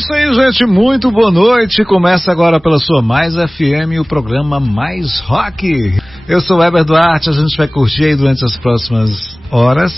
isso aí, gente. Muito boa noite. Começa agora pela sua Mais FM, o programa Mais Rock. Eu sou o Weber Duarte. A gente vai curtir aí durante as próximas horas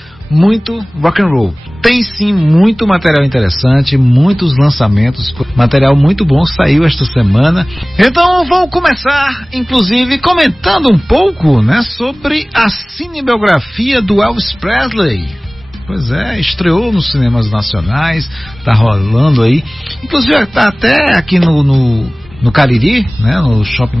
muito rock and roll. Tem sim muito material interessante, muitos lançamentos, material muito bom saiu esta semana. Então vamos começar, inclusive, comentando um pouco, né, sobre a cinebiografia do Elvis Presley. Pois é, estreou nos cinemas nacionais, tá rolando aí. Inclusive tá até aqui no, no, no Cariri, né, no Shopping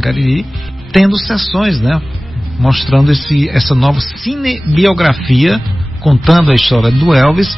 Cariri, tendo sessões, né, mostrando esse, essa nova cinebiografia contando a história do Elvis.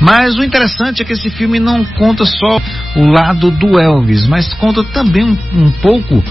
Mas o interessante é que esse filme não conta só o lado do Elvis, mas conta também um, um pouco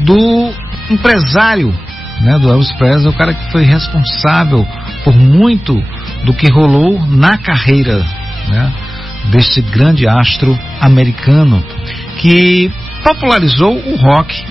do empresário né, do Elvis Presley, o cara que foi responsável por muito do que rolou na carreira né, grande astro americano que popularizou o rock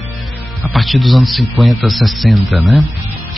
a partir dos anos 50, 60, né?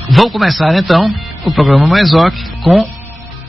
Vamos começar então o programa Mais Rock com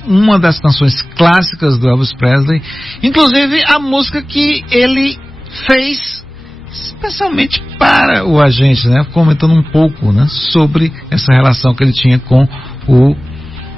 uma das canções clássicas do Elvis Presley, inclusive a música que ele fez especialmente para o agente, né? Comentando um pouco, né, sobre essa relação que ele tinha com o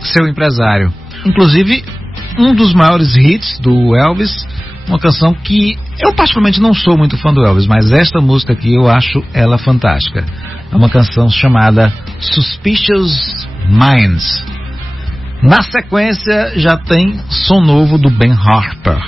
seu empresário. Inclusive, um dos maiores hits do Elvis, uma canção que eu particularmente não sou muito fã do Elvis, mas esta música aqui eu acho ela fantástica. É uma canção chamada Suspicious Minds. Na sequência já tem som novo do Ben Harper.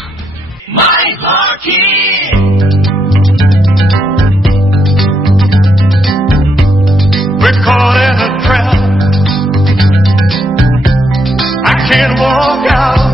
My caught in a trap. Can't walk out.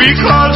Because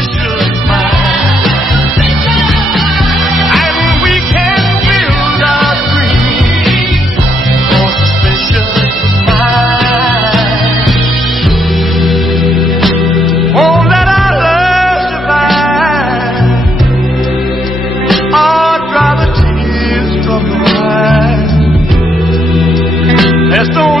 There's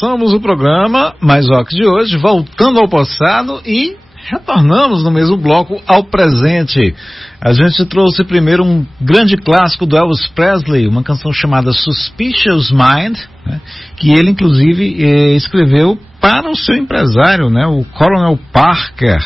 começamos o programa Mais Rock de hoje, voltando ao passado e retornamos no mesmo bloco ao presente. A gente trouxe primeiro um grande clássico do Elvis Presley, uma canção chamada Suspicious Mind, né, que ele inclusive eh, escreveu para o seu empresário, né, o Coronel Parker.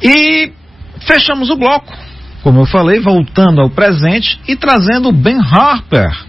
E fechamos o bloco, como eu falei, voltando ao presente e trazendo Ben Harper,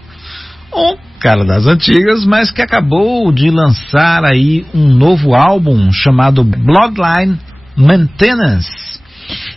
um cara das antigas, mas que acabou de lançar aí um novo álbum chamado Bloodline Maintenance.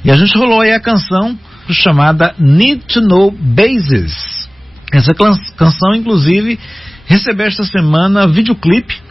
E a gente rolou aí a canção chamada Need to Know Bases. Essa canção, inclusive, recebeu esta semana videoclipe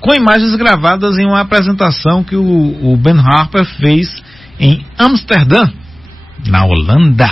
com imagens gravadas em uma apresentação que o, o Ben Harper fez em Amsterdã, na Holanda.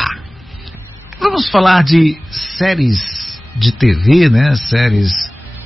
Vamos falar de séries de TV, né, séries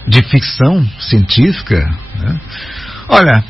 de ficção científica. Né? Olha,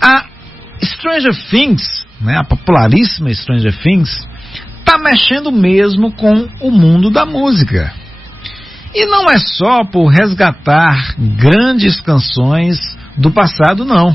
a Stranger Things, né, a popularíssima Stranger Things, está mexendo mesmo com o mundo da música. E não é só por resgatar grandes canções do passado, não.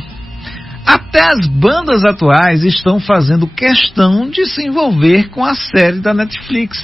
Até as bandas atuais estão fazendo questão de se envolver com a série da Netflix.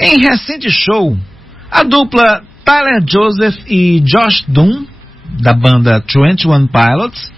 Em recente show, a dupla Tyler Joseph e Josh Doom, da banda 21 Pilots,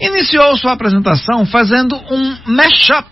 iniciou sua apresentação fazendo um mashup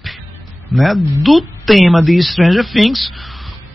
né, do tema de Stranger Things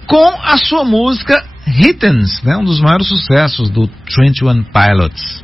com a sua música Hittens, né, um dos maiores sucessos do 21 Pilots.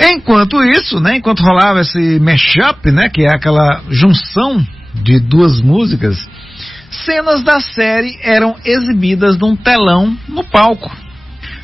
Enquanto isso, né, enquanto rolava esse mashup, né, que é aquela junção de duas músicas, cenas da série eram exibidas num telão no palco.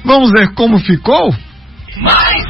Vamos ver como ficou? Mais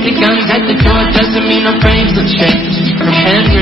with the guns at the door doesn't mean our brains will change. to hand.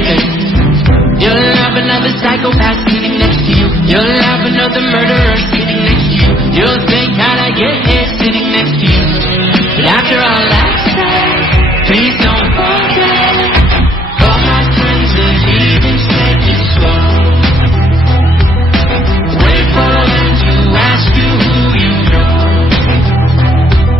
You're loving another psychopath.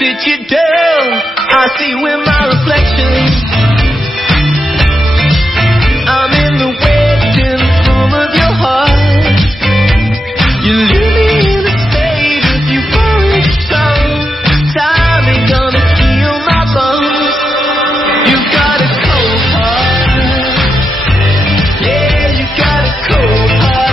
That you do. I see with my reflection.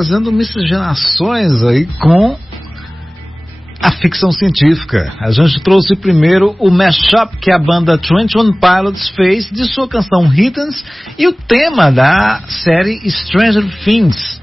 Fazendo miscigenações aí com a ficção científica. A gente trouxe primeiro o mashup que a banda 21 Pilots fez de sua canção Hiddens e o tema da série Stranger Things.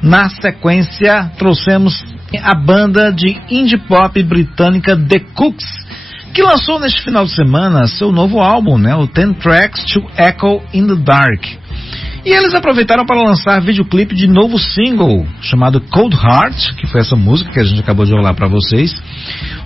Na sequência, trouxemos a banda de indie pop britânica The Cooks, que lançou neste final de semana seu novo álbum, né, o 10 Tracks to Echo in the Dark. E eles aproveitaram para lançar videoclipe de novo single chamado Cold Heart, que foi essa música que a gente acabou de rolar para vocês,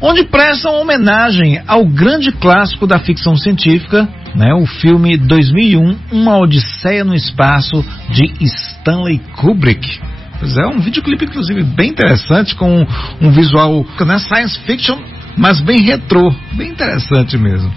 onde prestam homenagem ao grande clássico da ficção científica, né, o filme 2001, Uma Odisseia no Espaço de Stanley Kubrick. Pois é, um videoclipe inclusive bem interessante com um visual, né, science fiction, mas bem retrô, bem interessante mesmo.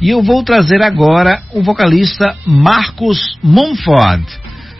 E eu vou trazer agora o vocalista Marcus Mumford,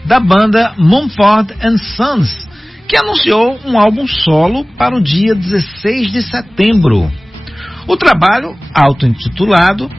da banda Mumford Sons, que anunciou um álbum solo para o dia 16 de setembro. O trabalho, auto-intitulado,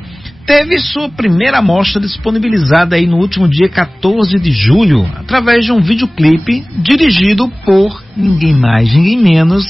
teve sua primeira amostra disponibilizada aí no último dia 14 de julho, através de um videoclipe dirigido por ninguém mais, ninguém menos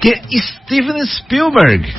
que Steven Spielberg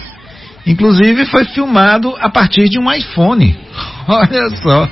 Inclusive foi filmado a partir de um iPhone. Olha só.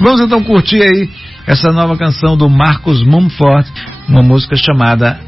Vamos então curtir aí essa nova canção do Marcos Mumford, uma música chamada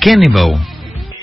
Cannibal.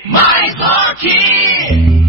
Mais rock!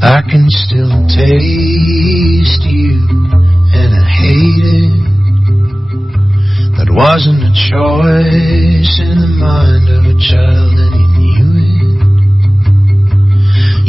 I can still taste you, and I hate it. That wasn't a choice in the mind of a child, and he knew it.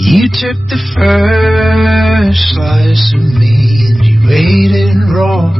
You took the first slice of me, and you ate it raw.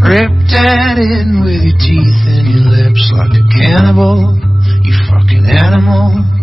Ripped at it with your teeth and your lips like a cannibal, you fucking animal.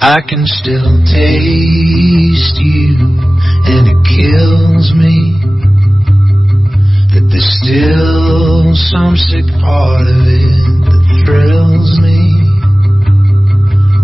I can still taste you, and it kills me that there's still some sick part of it that thrills me.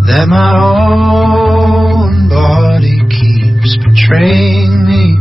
That my own body keeps betraying me.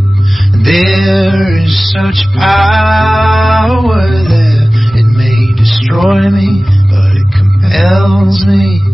There is such power there, it may destroy me, but it compels me.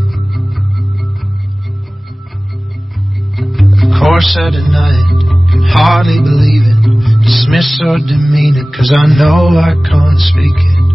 Course I deny it, can hardly believe it, dismiss or demean it, cause I know I can't speak it.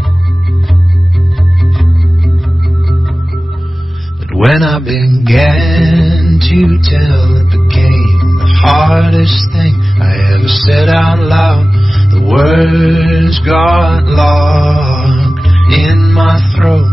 But when I began to tell, it became the hardest thing I ever said out loud. The words got locked in my throat.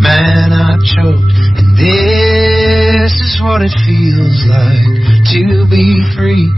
Man, I choked, and this is what it feels like to be free,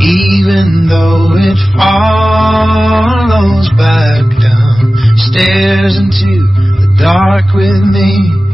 even though it follows back down stairs into the dark with me.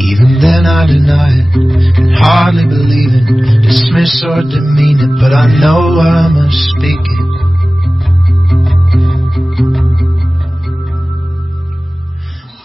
Even then I deny it, can hardly believe it, dismiss or demean it, but I know I must speak it.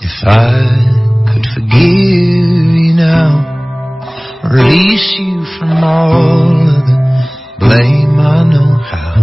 If I forgive you now, release you from all of the blame I know how.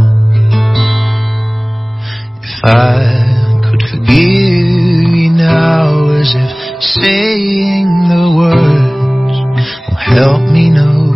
If I could forgive you now, as if saying the words will help me know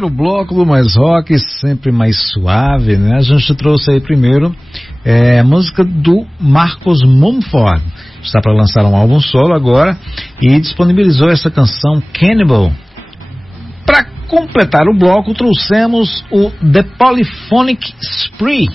Terceiro bloco do Mais Rock, sempre mais suave, né? A gente trouxe aí primeiro é, a música do Marcos Mumford. Está para lançar um álbum solo agora e disponibilizou essa canção Cannibal. Para completar o bloco, trouxemos o The Polyphonic Spree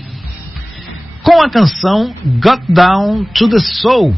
com a canção Got Down to the Soul,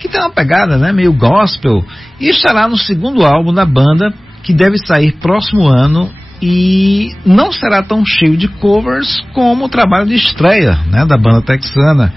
que tem uma pegada né, meio gospel, e estará no segundo álbum da banda, que deve sair próximo ano e não será tão cheio de covers como o trabalho de estreia né, da banda texana,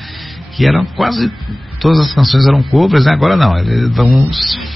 que eram quase todas as canções eram covers, né? agora não, eles vão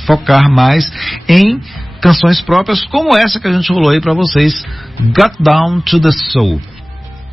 focar mais em canções próprias, como essa que a gente rolou aí para vocês, Got Down to the Soul.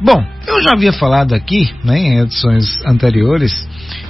Bom, eu já havia falado aqui, né, em edições anteriores,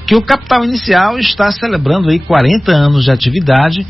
que o Capital Inicial está celebrando aí 40 anos de atividade,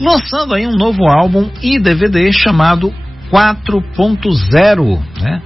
lançando aí um novo álbum e DVD chamado 4.0, né?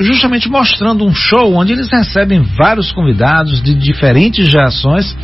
justamente mostrando um show onde eles recebem vários convidados de diferentes gerações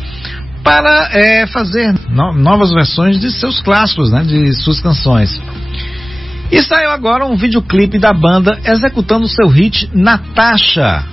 para é, fazer no, novas versões de seus clássicos, né, de suas canções. E saiu agora um videoclipe da banda executando seu hit Natasha,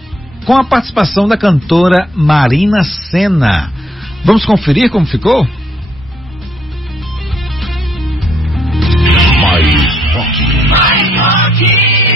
com a participação da cantora Marina Senna. Vamos conferir como ficou? rock. Mais rock!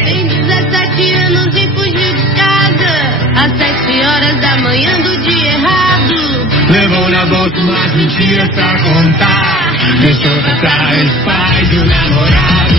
Tem 17 anos e fugiu de casa. Às 7 horas da manhã do dia errado. Levou na boca umas mentiras pra contar. Deixou pra trás pai o namorado.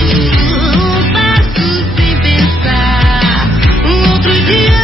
Um passo sem pensar. Um outro dia.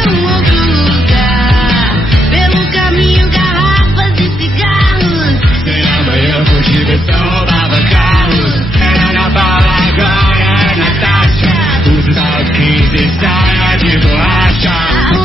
you go outside.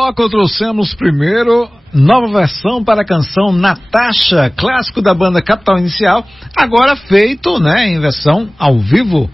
Bloco trouxemos primeiro nova versão para a canção Natasha, clássico da banda Capital Inicial, agora feito, né, em versão ao vivo,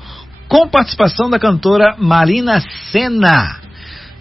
com participação da cantora Marina Senna.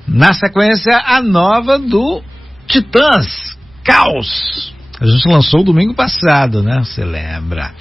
Na sequência, a nova do Titãs, Caos. A gente lançou domingo passado, né? Você lembra?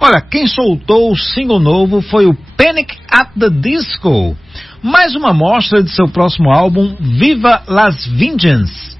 Olha, quem soltou o single novo foi o Panic at the Disco. Mais uma mostra de seu próximo álbum, Viva Las Vengeance.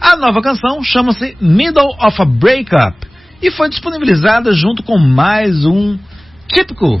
A nova canção chama-se Middle of a Breakup e foi disponibilizada junto com mais um típico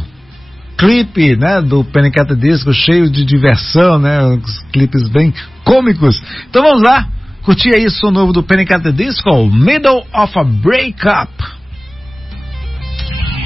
clipe, né, do Panic at the Disco, cheio de diversão, né, uns clipes bem cômicos. Então vamos lá, curtir aí o som novo do Panic at the Disco, Middle of a Breakup.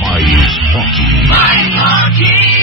Mais rock. Honeybee,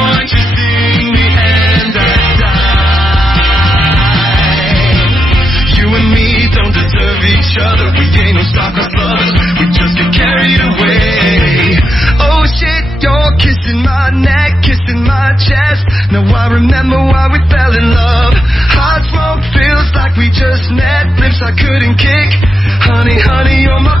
I couldn't kick. Honey, honey, you're my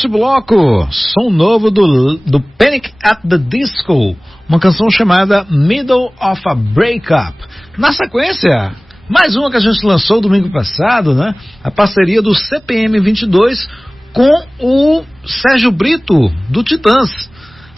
Neste bloco, som novo do, do Panic at the Disco, uma canção chamada Middle of a Breakup. Na sequência, mais uma que a gente lançou domingo passado, né? A parceria do CPM 22 com o Sérgio Brito, do Titãs.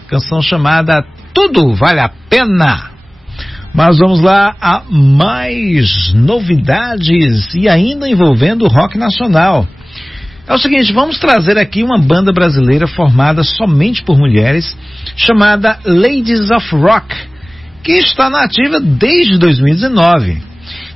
Canção chamada Tudo Vale a Pena. Mas vamos lá a mais novidades e ainda envolvendo o rock nacional. É o seguinte, vamos trazer aqui uma banda brasileira formada somente por mulheres, chamada Ladies of Rock, que está na ativa desde 2019.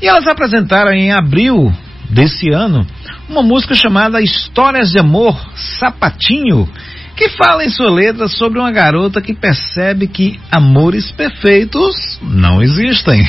E elas apresentaram em abril desse ano uma música chamada Histórias de Amor Sapatinho, que fala em sua letra sobre uma garota que percebe que amores perfeitos não existem.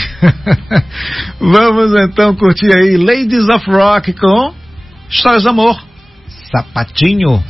Vamos então curtir aí Ladies of Rock com Histórias de Amor Sapatinho.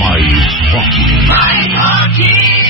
Mais rock. Você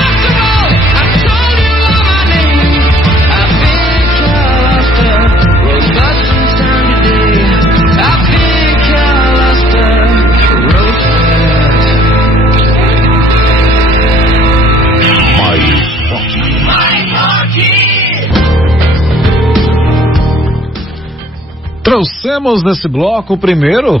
trouxemos nesse bloco o primeiro,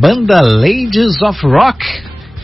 banda Ladies of Rock.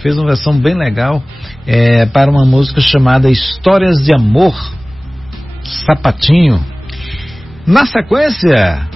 Fez uma versão bem legal é, para uma música chamada Histórias de Amor, Sapatinho. Na sequência,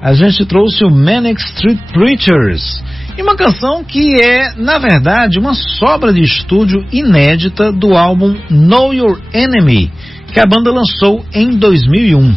a gente trouxe o Manic Street Preachers e uma canção que é, na verdade, uma sobra de estúdio inédita do álbum Know Your Enemy, que a banda lançou em 2001.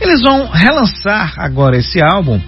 Eles vão relançar agora esse álbum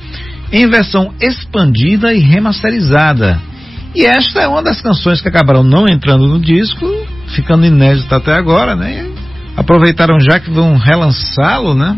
em versão expandida e remasterizada. E esta é uma das canções que acabaram não entrando no disco, ficando inédita até agora, né? Aproveitaram já que vão relançá-lo, né?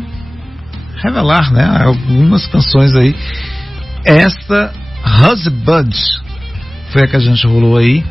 Revelar, né? Algumas canções aí. Esta Husband foi a que a gente rolou aí.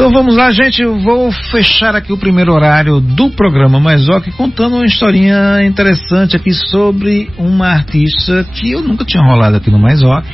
Então vamos lá, gente. Eu vou fechar aqui o primeiro horário do programa Mais Rock contando uma historinha interessante aqui sobre uma artista que eu nunca tinha rolado aqui no Mais Rock.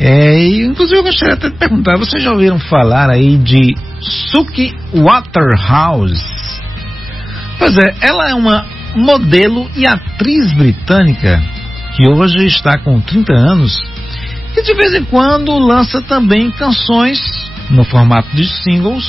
É, e, inclusive eu gostaria até de perguntar, vocês já ouviram falar aí de Suki Waterhouse? Pois é, ela é uma modelo e atriz britânica que hoje está com 30 anos e de vez em quando lança também canções no formato de singles.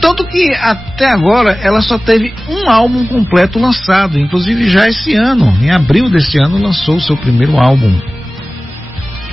Tanto que até agora ela só teve um álbum completo lançado, inclusive já esse ano, em abril deste ano, lançou o seu primeiro álbum.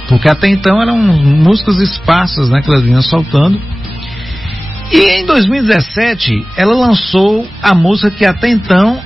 Porque até então eram músicas esparsas né, que ela vinha soltando. E em 2017 ela lançou a música que até então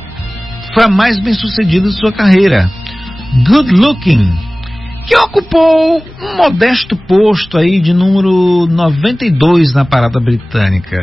foi a mais bem sucedida de sua carreira, Good Looking, que ocupou um modesto posto aí de número 92 na parada britânica.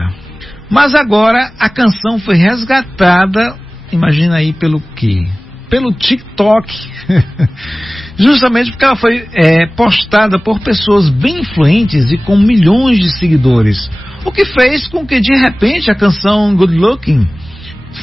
Mas agora a canção foi resgatada, imagina aí pelo quê? Pelo TikTok. Justamente porque ela foi é, postada por pessoas bem influentes e com milhões de seguidores. O que fez com que de repente a canção Good Looking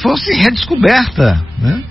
fosse redescoberta. Né?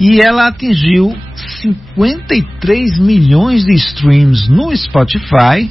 E ela atingiu 53 milhões de streams no Spotify,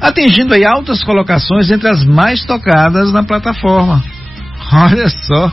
atingindo aí altas colocações entre as mais tocadas na plataforma. Olha só,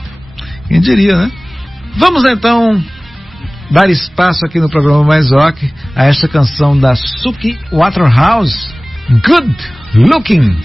quem diria, né? Vamos então dar espaço aqui no programa Mais Rock a esta canção da Suki Waterhouse, Good Looking.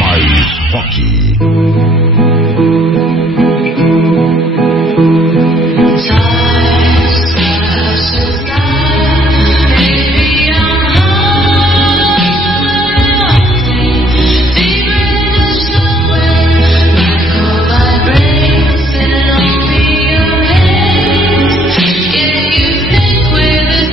Mais rock. time.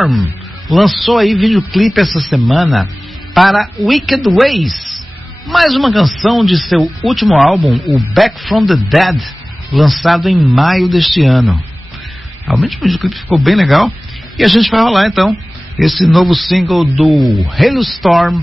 Storm lançou aí videoclipe essa semana para Wicked Ways, mais uma canção de seu último álbum, o Back from the Dead, lançado em maio deste ano. Realmente o videoclipe ficou bem legal e a gente vai rolar então esse novo single do Halo Storm,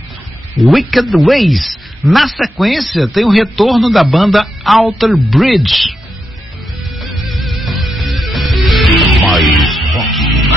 Wicked Ways. Na sequência tem o retorno da banda Alter Bridge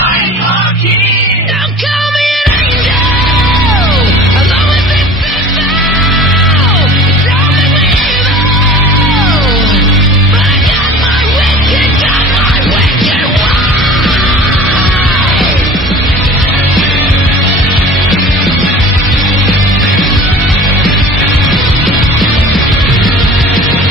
Minority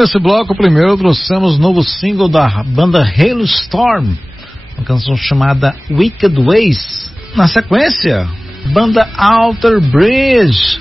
nesse bloco primeiro trouxemos novo single da banda Hailstorm, uma canção chamada Wicked Ways. Na sequência, banda Alter Bridge.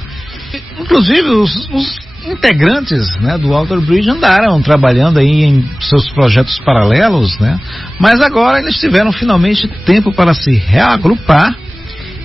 Inclusive os, os integrantes né, do Alter Bridge andaram trabalhando aí em seus projetos paralelos, né? Mas agora eles tiveram finalmente tempo para se reagrupar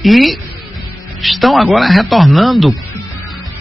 e estão agora retornando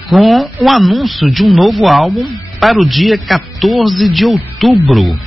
com o anúncio de um novo álbum para o dia 14 de outubro.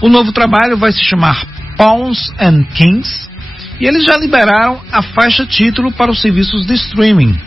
O novo trabalho vai se chamar Pawns and Kings e eles já liberaram a faixa título para os serviços de streaming.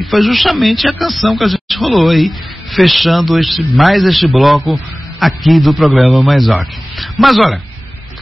E foi justamente a canção que a gente rolou aí, fechando este, mais este bloco aqui do programa Mais Rock. Mas olha,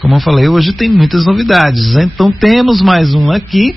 como eu falei, hoje tem muitas novidades. Então temos mais um aqui.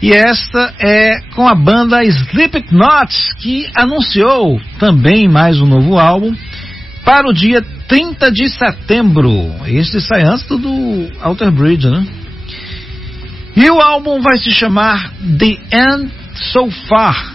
E esta é com a banda Slipknot, que anunciou também mais um novo álbum para o dia 30 de setembro. Este sai antes do Alter Bridge, né? E o álbum vai se chamar The End So Far.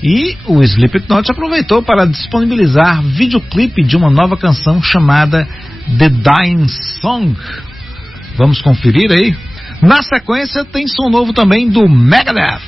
E o Slipknot aproveitou para disponibilizar videoclipe de uma nova canção chamada The Dying Song. Vamos conferir aí? Na sequência tem som novo também do Megadeth.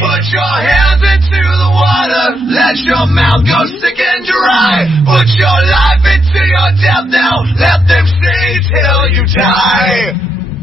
Put your hands into the water, let your mouth go sick and dry. Put your life into your death now, let them say till you die.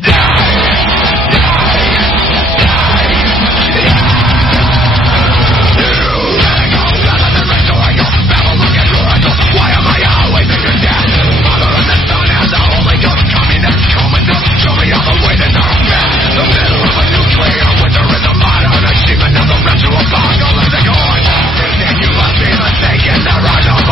Denied,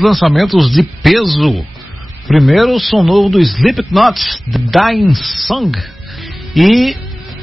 lançamentos de peso. Primeiro, o som novo do Slipknot, The Dying Song. E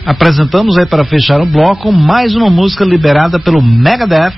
apresentamos aí para fechar o bloco mais uma música liberada pelo Megadeth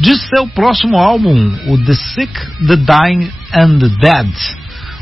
de seu próximo álbum, o The Sick, The Dying and the Dead.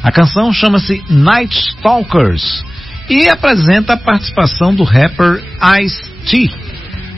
A canção chama-se Night Stalkers e apresenta a participação do rapper Ice-T.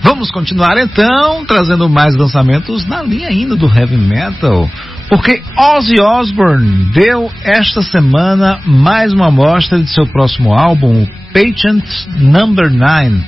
Vamos continuar então, trazendo mais lançamentos na linha ainda do heavy metal, porque Ozzy Osbourne deu esta semana mais uma amostra de seu próximo álbum, Patient Number 9,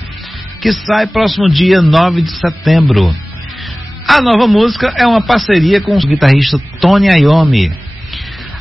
que sai próximo dia 9 de setembro. A nova música é uma parceria com o guitarrista Tony Iommi.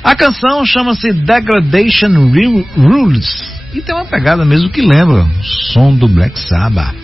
A canção chama-se Degradation Ru- Rules e tem uma pegada mesmo que lembra o som do Black Sabbath.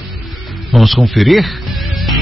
Vamos conferir?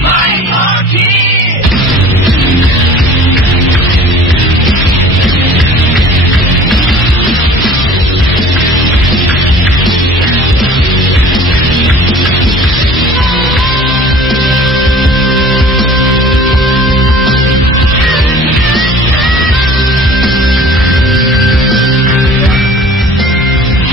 Covering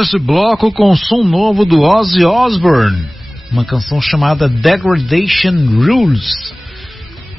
Este bloco com som novo do Ozzy Osbourne, uma canção chamada Degradation Rules,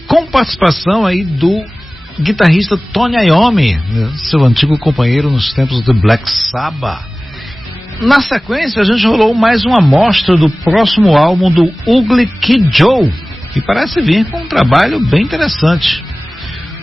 com participação aí do guitarrista Tony Iommi, né, seu antigo companheiro nos tempos do Black Sabbath. Na sequência, a gente rolou mais uma amostra do próximo álbum do Ugly Kid Joe, que parece vir com um trabalho bem interessante.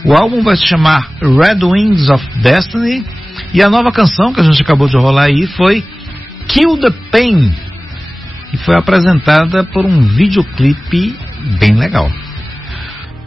O álbum vai se chamar Red Wings of Destiny e a nova canção que a gente acabou de rolar aí foi Kill the Pain, e foi apresentada por um videoclipe bem legal.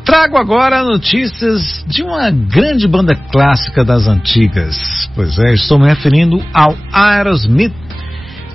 Trago agora notícias de uma grande banda clássica das antigas. Pois é, estou me referindo ao Aerosmith,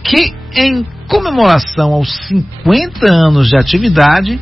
que em comemoração aos 50 anos de atividade,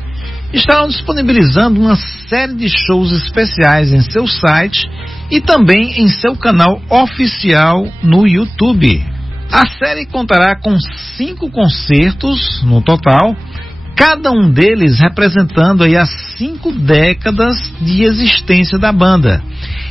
estarão disponibilizando uma série de shows especiais em seu site e também em seu canal oficial no YouTube. A série contará com cinco concertos no total, cada um deles representando aí as cinco décadas de existência da banda.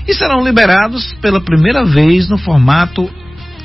E serão liberados pela primeira vez no formato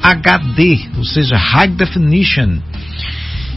HD, ou seja, High Definition.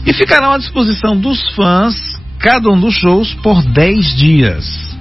E ficarão à disposição dos fãs, cada um dos shows, por 10 dias.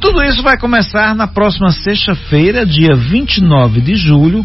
Tudo isso vai começar na próxima sexta-feira, dia 29 de julho,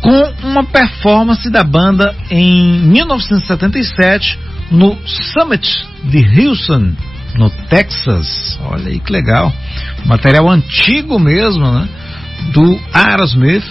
com uma performance da banda em 1977 no Summit de Houston, no Texas. Olha aí que legal. Material antigo mesmo, né? Do Aerosmith.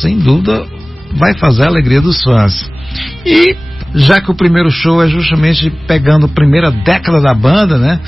Sem dúvida vai fazer a alegria dos fãs. E já que o primeiro show é justamente pegando a primeira década da banda, né?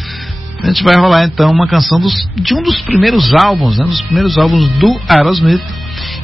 A gente vai rolar então uma canção dos, de um dos primeiros álbuns, né? Dos primeiros álbuns do Aerosmith.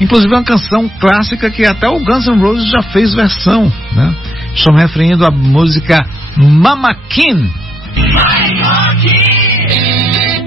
Inclusive é uma canção clássica que até o Guns N' Roses já fez versão, né? Estou me referindo à música Mama Kin. Ain't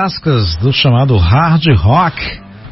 clássicas do chamado hard rock.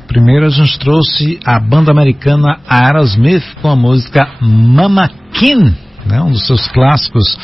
Primeiro a gente trouxe a banda americana Aerosmith com a música Mama Kin, né, um dos seus clássicos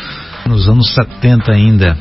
nos anos 70 ainda.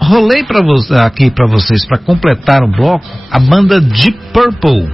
Rolei vo aqui para vocês, para completar o bloco, a banda Deep Purple,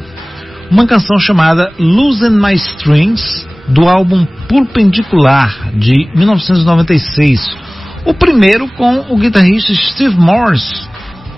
uma canção chamada Losing My Strings, do álbum Perpendicular, de 1996. O primeiro com o guitarrista Steve Morse,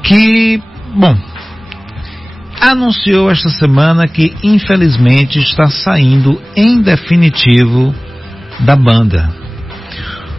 que, bom, anunciou esta semana que infelizmente está saindo em definitivo da banda.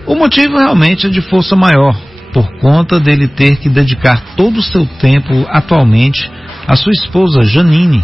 O motivo realmente é de força maior, por conta dele ter que dedicar todo o seu tempo atualmente à sua esposa Janine,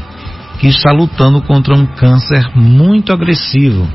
que está lutando contra um câncer muito agressivo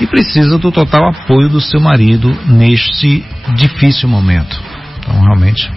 e precisa do total apoio do seu marido neste difícil momento. Então, realmente,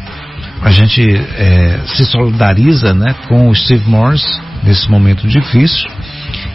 a gente é, se solidariza né, com o Steve Morris nesse momento difícil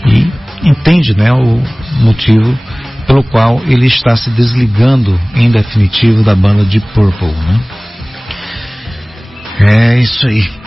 e entende né, o motivo pelo qual ele está se desligando em definitivo da banda de Purple. Né? É isso aí.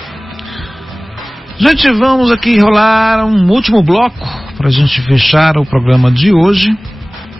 Gente, vamos aqui rolar um último bloco para a gente fechar o programa de hoje.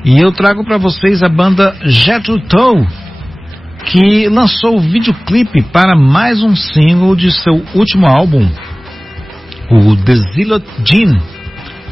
E eu trago para vocês a banda Jethro Tull, que lançou o videoclipe para mais um single de seu último álbum, o The Zilot Gene,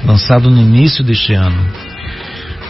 lançado no início deste ano.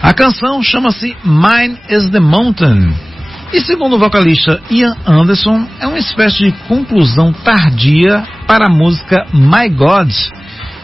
A canção chama-se Mine is the Mountain e, segundo o vocalista Ian Anderson, é uma espécie de conclusão tardia para a música My God,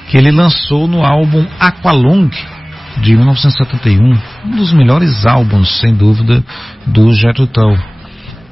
que ele lançou no álbum Aqualung de 1971, um dos melhores álbuns, sem dúvida, do Jethro Tull.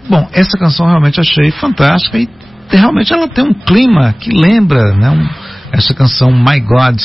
Bom, essa canção realmente achei fantástica e realmente ela tem um clima que lembra, né, um, essa canção My God.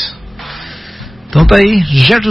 Então tá aí,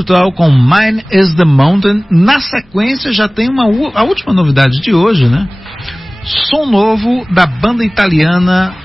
Tull com Mine is the Mountain. Na sequência já tem uma a última novidade de hoje, né? Som novo da banda italiana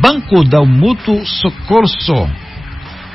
Banco del Mutuo Soccorso.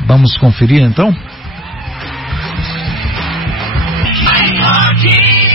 Vamos conferir então? Mine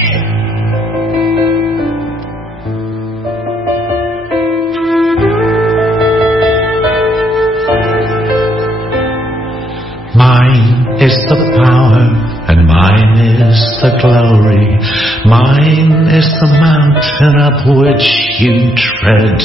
is the power, and mine is the glory. Mine is the mountain up which you tread.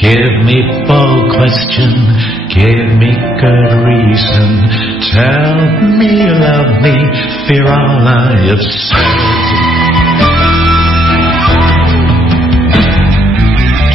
Give me bold question, give me good reason. Tell me love me, fear all I have said.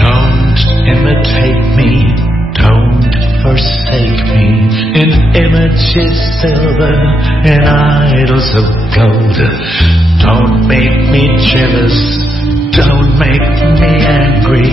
Don't imitate me, forsake me in images silver, and idols of gold. Don't make me jealous, don't make me angry,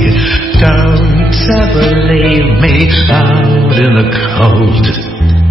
don't ever leave me out in the cold.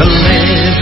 To live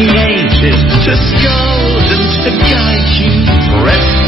the ages, to scold and to guide you,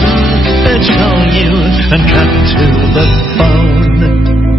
and cajole you, and cut to the bone.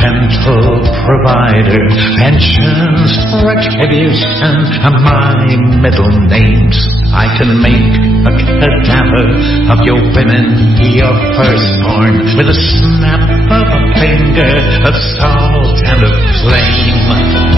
Gentle provider. Pensions, retribution are my middle names. I can make a cadaver of your women, your firstborn, with a snap of a finger of salt and of flame.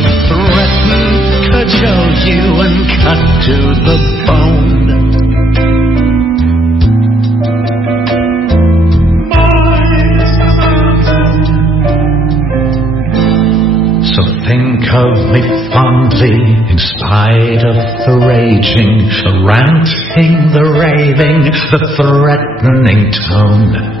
The threatening tone.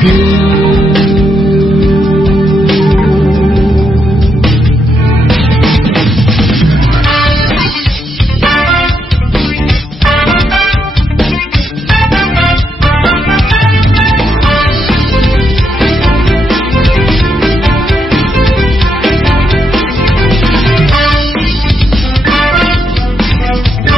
You.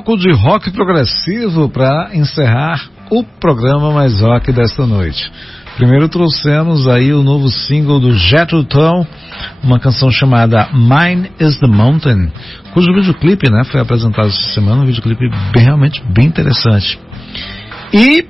Bloco de rock progressivo para encerrar o programa mais rock desta noite. Primeiro trouxemos aí o novo single do Jethro Tull, uma canção chamada Mine is the Mountain, cujo videoclipe, né, foi apresentado essa semana, um videoclipe bem, realmente bem interessante. E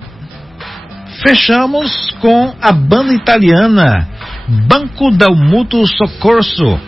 fechamos com a banda italiana Banco del Mutuo Soccorso,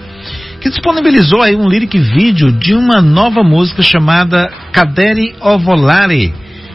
que disponibilizou aí um lyric vídeo de uma nova música chamada Cadere o Volare,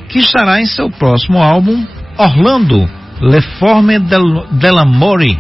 que estará em seu próximo álbum Orlando, Le Forme del, dell'Amore,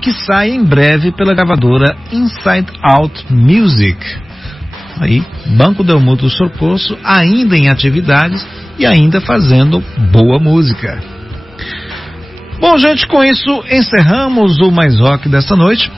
que sai em breve pela gravadora Inside Out Music. Aí, Banco del Mutuo Soccorso ainda em atividades e ainda fazendo boa música. Bom, gente, com isso encerramos o Mais Rock desta noite.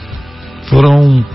Foram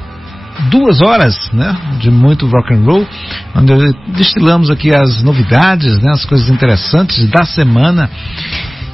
duas horas, né, de muito rock and roll, onde destilamos aqui as novidades, né, as coisas interessantes da semana.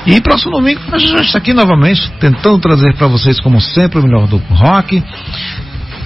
E próximo domingo a gente está aqui novamente, tentando trazer para vocês, como sempre, o melhor do rock.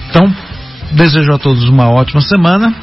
Então, desejo a todos uma ótima semana.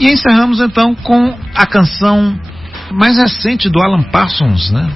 E encerramos então com a canção mais recente do Alan Parsons, né?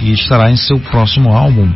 E estará em seu próximo álbum.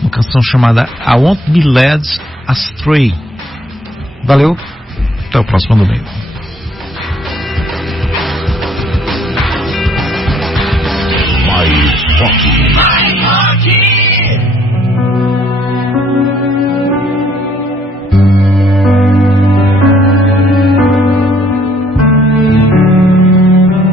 Uma canção chamada I Won't Be Led Astray. Valeu, até o próximo domingo. Mais.